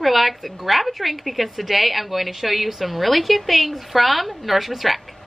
relax, grab a drink because today I'm going to show you some really cute things from Nordstrom's Rack.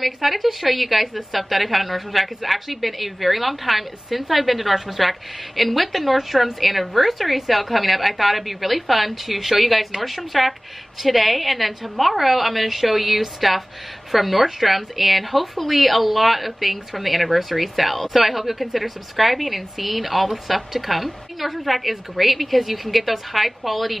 I'm excited to show you guys the stuff that I found at Nordstrom's Rack. It's actually been a very long time since I've been to Nordstrom's Rack. And with the Nordstrom's anniversary sale coming up, I thought it'd be really fun to show you guys Nordstrom's Rack today. And then tomorrow, I'm going to show you stuff from Nordstrom's and hopefully a lot of things from the anniversary sale. So I hope you'll consider subscribing and seeing all the stuff to come. Nordstrom's Rack is great because you can get those high quality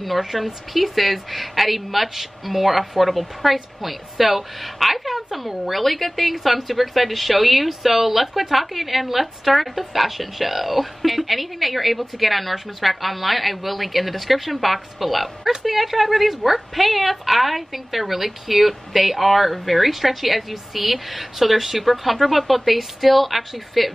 Nordstrom's pieces at a much more affordable price point. So I found some really good things so I'm super excited to show you. So let's quit talking and let's start the fashion show. and anything that you're able to get on Nordstrom's Rack online I will link in the description box below. First thing I tried were these work pants. I think they're really cute. They are very stretchy as you see so they're super comfortable but they still actually fit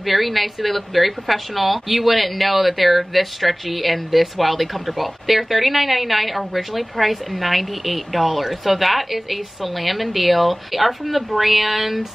very nicely. They look very professional. You wouldn't know that they're this stretchy and this wildly comfortable. They're $39.99 originally priced $98 so that is a slamming deal. They are from the brands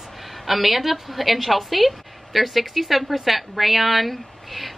Amanda and Chelsea. They're 67% rayon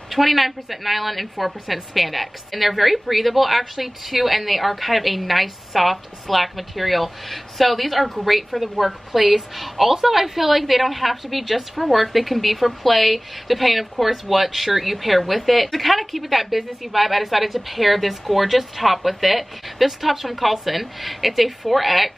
29% nylon and 4% spandex. And they're very breathable actually too and they are kind of a nice soft slack material. So these are great for the workplace. Also I feel like they don't have to be just for work. They can be for play depending of course what shirt you pair with it. To kind of keep it that businessy vibe I decided to pair this gorgeous top with it. This top's from Caslon. It's a 4X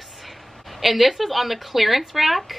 and this was on the clearance rack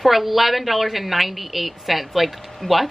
for $11.98 like what?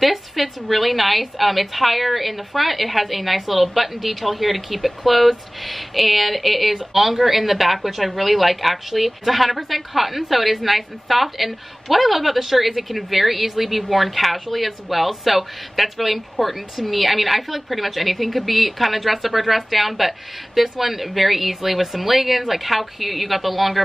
This fits really nice. Um, it's higher in the front. It has a nice little button detail here to keep it closed. And it is longer in the back which I really like actually. It's 100% cotton so it is nice and soft. And what I love about the shirt is it can very easily be worn casually as well. So that's really important to me. I mean I feel like pretty much anything could be kind of dressed up or dressed down but this one very easily with some leggings. Like how cute. You got the longer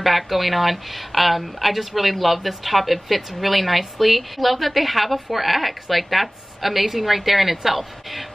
back going on. Um, I just really love this top. It fits really nicely. Love that they have a 4x like that's amazing right there in itself.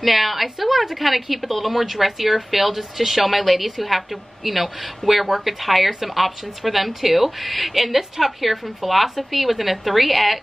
Now i still wanted to kind of keep it a little more dressier feel just to show my ladies who have to you know wear work attire some options for them too. And this top here from philosophy was in a 3x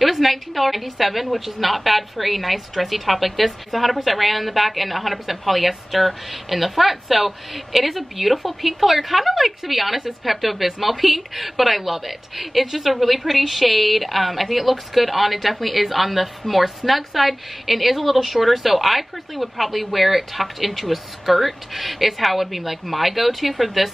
it was $19.97, which is not bad for a nice dressy top like this. It's 100% rayon in the back and 100% polyester in the front. So it is a beautiful pink color. Kind of like, to be honest, it's Pepto-Bismol pink, but I love it. It's just a really pretty shade. Um, I think it looks good on. It definitely is on the more snug side and is a little shorter. So I personally would probably wear it tucked into a skirt is how it would be like my go-to for this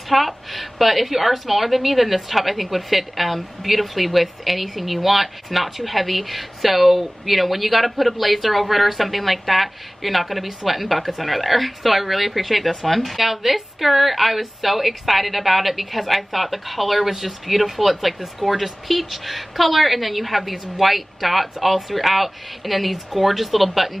top. But if you are smaller than me, then this top I think would fit um, beautifully with anything you want. It's not too heavy. So you know when you got to put a blazer over it or something like that you're not going to be sweating buckets under there. So i really appreciate this one. Now this skirt i was so excited about it because i thought the color was just beautiful. It's like this gorgeous peach color and then you have these white dots all throughout and then these gorgeous little button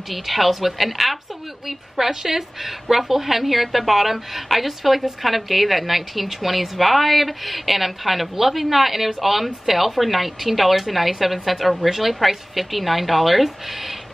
details with an absolutely precious ruffle hem here at the bottom. I just feel like this kind of gave that 1920s vibe and i'm kind of loving that and it was all on sale for $19.97 originally priced $59.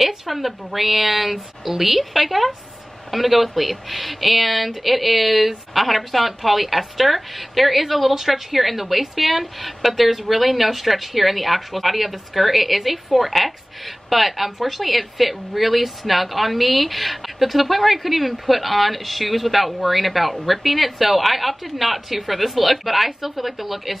It's from the brand Leaf, I guess. I'm gonna go with Leaf. And it is 100% polyester. There is a little stretch here in the waistband, but there's really no stretch here in the actual body of the skirt. It is a 4X, but unfortunately it fit really snug on me to the point where I couldn't even put on shoes without worrying about ripping it. So I opted not to for this look, but I still feel like the look is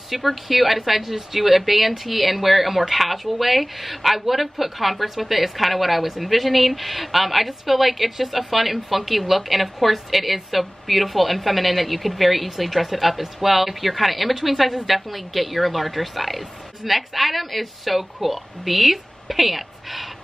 super cute. I decided to just do a band tee and wear it a more casual way. I would have put Converse with it is kind of what I was envisioning. Um, I just feel like it's just a fun and funky look. And of course it is so beautiful and feminine that you could very easily dress it up as well. If you're kind of in between sizes, definitely get your larger size. This next item is so cool. These pants.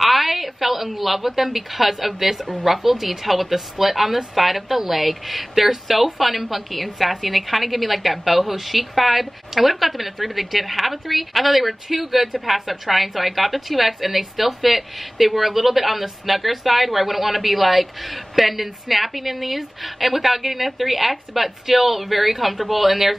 I fell in love with them because of this ruffle detail with the slit on the side of the leg. They're so fun and funky and sassy and they kind of give me like that boho chic vibe. I would have got them in a 3 but they didn't have a 3. I thought they were too good to pass up trying so I got the 2X and they still fit. They were a little bit on the snugger side where I wouldn't want to be like bending, snapping in these and without getting a 3X but still very comfortable and they're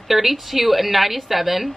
32.97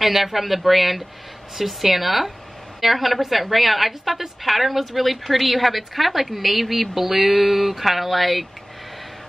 and they're from the brand Susina they're 100% rayon. I just thought this pattern was really pretty. You have, it's kind of like navy blue, kind of like,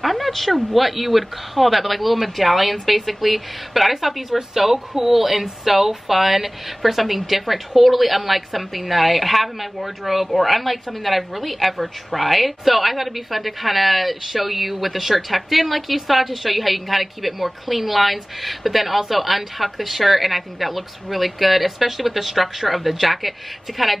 I'm not sure what you would call that, but like little medallions basically. But I just thought these were so cool and so fun for something different, totally unlike something that I have in my wardrobe or unlike something that I've really ever tried. So I thought it'd be fun to kind of show you with the shirt tucked in like you saw to show you how you can kind of keep it more clean lines, but then also untuck the shirt and I think that looks really good, especially with the structure of the jacket to kind of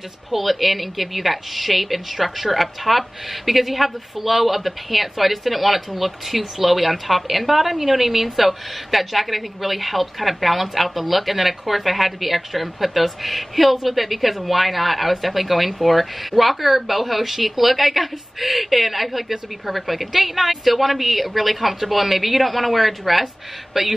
just pull it in and give you that shape and structure up top because you have the flow of the pants so I just didn't want it to look too flowy on top and bottom, you know what I mean? So that jacket I think really helped kind of balance out the look. And then of course I had to be extra and put those heels with it because why not? I was definitely going for rocker boho chic look, I guess. And I feel like this would be perfect for like a date night. Still want to be really comfortable and maybe you don't want to wear a dress, but you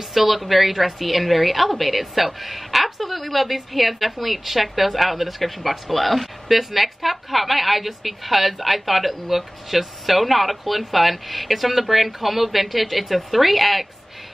still look very dressy and very elevated. So absolutely love these pants. Definitely check those out in the description box below. This next top caught my eye just because I thought it looked just so nautical and fun. It's from the brand Como Vintage. It's a 3X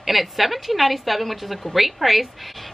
and it's $17.97 which is a great price.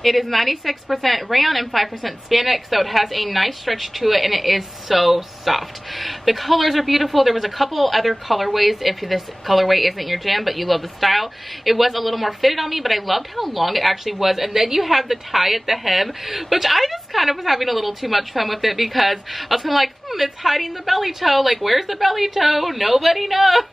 It is 96% rayon and 5% spandex so it has a nice stretch to it and it is so soft. The colors are beautiful. There was a couple other colorways if this colorway isn't your jam but you love the style. It was a little more fitted on me but i loved how long it actually was and then you have the tie at the hem which i just kind of was having a little too much fun with it because i was kind of like hmm, it's hiding the belly toe. Like where's the belly toe? Nobody knows.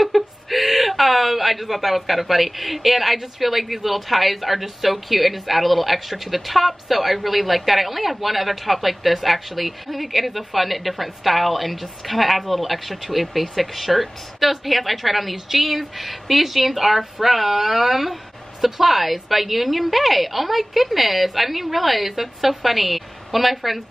Um, I just thought that was kind of funny. And I just feel like these little ties are just so cute and just add a little extra to the top. So I really like that. I only have one other top like this actually. I think it is a fun, different style and just kind of adds a little extra to a basic shirt. Those pants I tried on these jeans. These jeans are from Supplies by Union Bay. Oh my goodness. I didn't even realize. That's so funny. One of my friends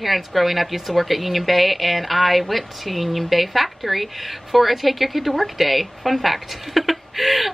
parents growing up used to work at Union Bay and I went to Union Bay factory for a take your kid to work day. Fun fact.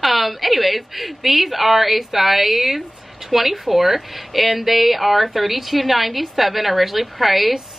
um, anyways, these are a size 24 and they are $32.97 originally priced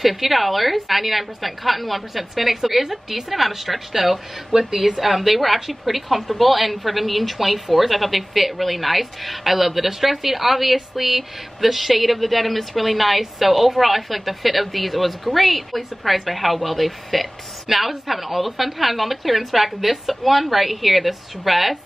$50 99% cotton 1% spandex so there is a decent amount of stretch though with these. Um, they were actually pretty comfortable and for them being 24s I thought they fit really nice. I love the distressing obviously. The shade of the denim is really nice. So overall I feel like the fit of these was great. Really surprised by how well they fit. Now I was just having all the fun times on the clearance rack. This one right here this dress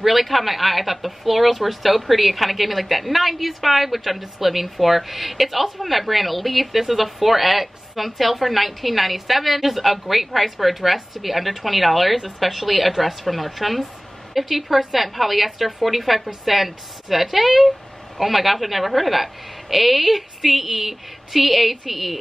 really caught my eye. I thought the florals were so pretty. It kind of gave me like that 90s vibe, which I'm just living for. It's also from that brand Leaf. This is a 4X on sale for $19.97. Just a great price for a dress to be under $20, especially a dress from Nordstrom's. 50% polyester, 45% sete. Oh my gosh, I've never heard of that. A-C-E-T-A-T-E.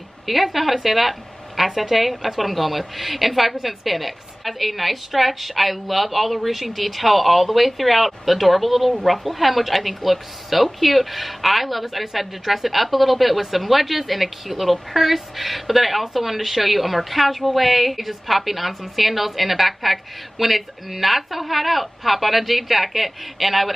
-E. You guys know how to say that? Acete? That's what I'm going with. And 5% spandex has a nice stretch. I love all the ruching detail all the way throughout. The adorable little ruffle hem, which I think looks so cute. I love this. I decided to dress it up a little bit with some wedges and a cute little purse. But then I also wanted to show you a more casual way. Just popping on some sandals and a backpack when it's not so hot out. Pop on a jean jacket and I would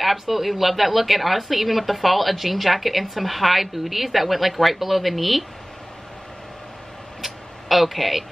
absolutely love that look. And honestly, even with the fall, a jean jacket and some high booties that went like right below the knee. Okay,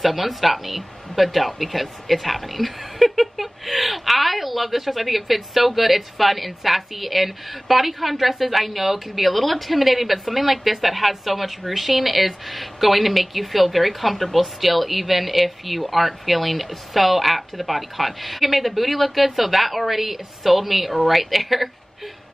someone stop me but don't because it's happening. I love this dress. I think it fits so good. It's fun and sassy and bodycon dresses i know can be a little intimidating but something like this that has so much ruching is going to make you feel very comfortable still even if you aren't feeling so apt to the bodycon it made the booty look good so that already sold me right there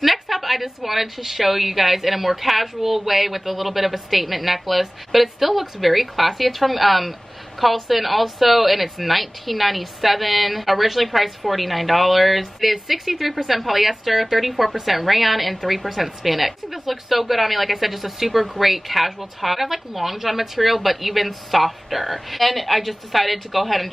Next up, I just wanted to show you guys in a more casual way with a little bit of a statement necklace, but it still looks very classy. It's from um, Caslon also, and it's $19.97. Originally priced $49. It is 63% polyester, 34% rayon, and 3% spandex. I think this looks so good on me. Like I said, just a super great casual top. I have like long john material, but even softer. And I just decided to go ahead and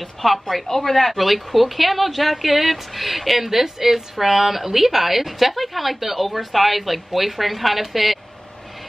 just pop right over that. Really cool camo jacket. And this is from Levi's. Definitely kind of like the oversized, like boyfriend kind of fit.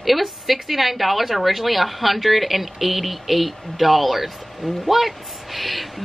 It was $69 originally $188. What?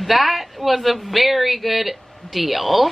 That was a very good deal.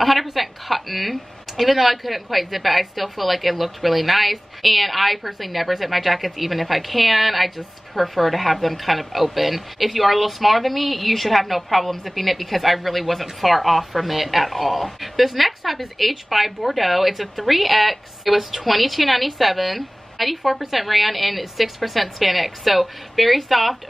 100% cotton. Even though I couldn't quite zip it, I still feel like it looked really nice. And I personally never zip my jackets even if I can. I just prefer to have them kind of open. If you are a little smaller than me, you should have no problem zipping it because I really wasn't far off from it at all. This next top is H by Bordeaux. It's a 3X. It was $22.97 94% rayon and 6% spandex. So very soft,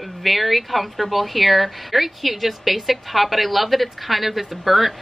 very comfortable here. Very cute, just basic top, but I love that it's kind of this burnt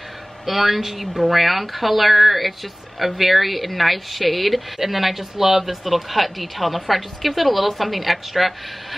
orangey brown color. It's just a very nice shade. And then I just love this little cut detail in the front. Just gives it a little something extra.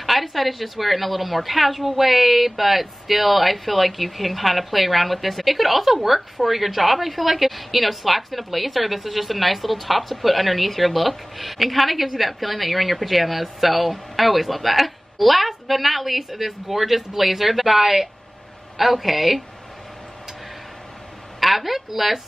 I decided to just wear it in a little more casual way, but still I feel like you can kind of play around with this. It could also work for your job. I feel like if, you know, slacks and a blazer, this is just a nice little top to put underneath your look and kind of gives you that feeling that you're in your pajamas. So I always love that. Last but not least, this gorgeous blazer by, okay, Avec Les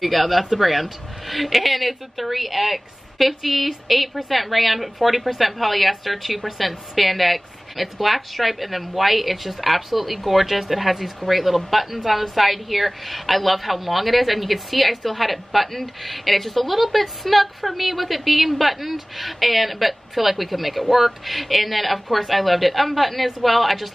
You go, that's the brand. And it's a 3X. 58% rayon, 40% polyester, 2% spandex. It's black stripe and then white. It's just absolutely gorgeous. It has these great little buttons on the side here. I love how long it is. And you can see I still had it buttoned. And it's just a little bit snug for me with it being buttoned. and But feel like we could make it work. And then, of course, I loved it unbuttoned as well. I just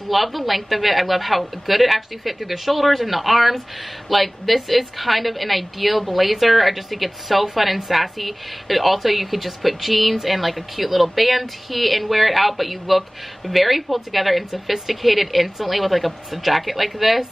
love the length of it. I love how good it actually fit through the shoulders and the arms. Like, this is kind of an ideal blazer. I just think it's so fun and sassy. It also, you could just put jeans and like a cute little band tee and wear it out. But you look very very pulled together and sophisticated instantly with like a, a jacket like this.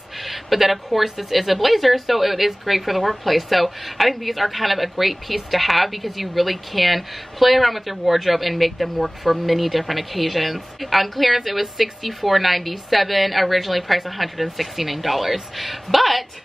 But then of course this is a blazer, so it is great for the workplace. So I think these are kind of a great piece to have because you really can play around with your wardrobe and make them work for many different occasions. On clearance, it was $64.97, originally priced $169. But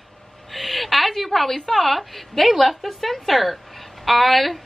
as you probably saw, they left the sensor on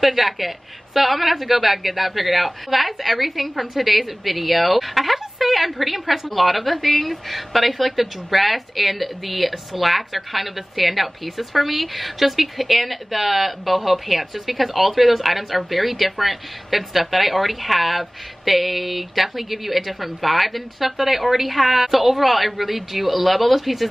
the jacket. So I'm gonna have to go back and get that figured out. That's everything from today's video. I have to say I'm pretty impressed with a lot of the things, but I feel like the dress and the slacks are kind of the standout pieces for me. Just because in the boho pants, just because all three of those items are very different than stuff that I already have. They definitely give you a different vibe than stuff that I already have. So overall, I really do love all those pieces.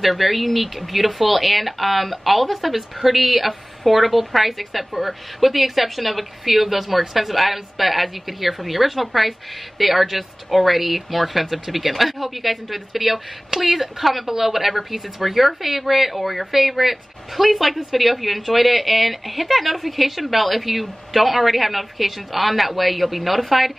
They're very unique, beautiful, and um, all of the stuff is pretty affordable price except for, with the exception of a few of those more expensive items. But as you could hear from the original price, they are just already more expensive to begin with. I hope you guys enjoyed this video. Please comment below whatever pieces were your favorite or your favorites. Please like this video if you enjoyed it and hit that notification bell if you don't already have notifications on. That way you'll be notified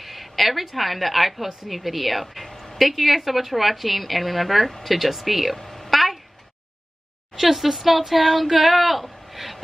every time that I post a new video. Thank you guys so much for watching and remember to just be you. Bye! Just a small town girl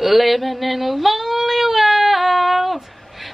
living in a lonely world.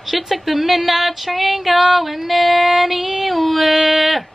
She took the midnight train going anywhere.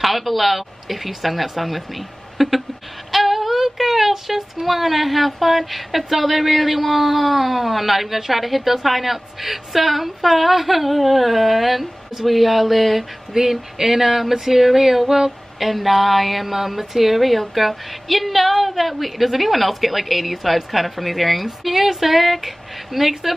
Comment below if you sung that song with me. oh, girls just wanna have fun. That's all they really want. I'm not even gonna try to hit those high notes. Some fun. We are living in a material world and I am a material girl. You know that we, does anyone else get like 80s vibes kind of from these earrings? Music makes the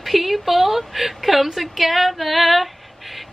people come together.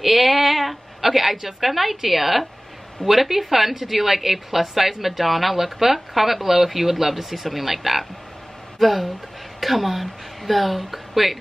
Yeah. Okay, I just got an idea. Would it be fun to do like a plus size Madonna lookbook? Comment below if you would love to see something like that. Vogue, come on, Vogue. Wait,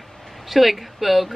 she like Vogue.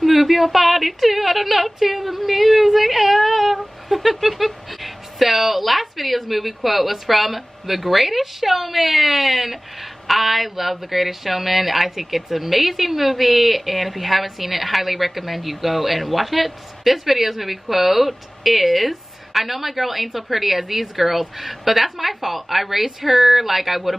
Move your body to, I don't know, to the music. Oh. So last video's movie quote was from The Greatest Showman. I love The Greatest Showman. I think it's an amazing movie and if you haven't seen it, highly recommend you go and watch it. This video's movie quote is I know my girl ain't so pretty as these girls, but that's my fault. I raised her like I would a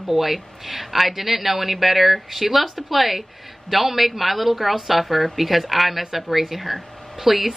boy. I didn't know any better. She loves to play. Don't make my little girl suffer because I messed up raising her. Please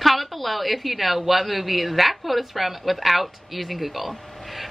Comment below if you know what movie that quote is from without using Google.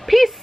Peace.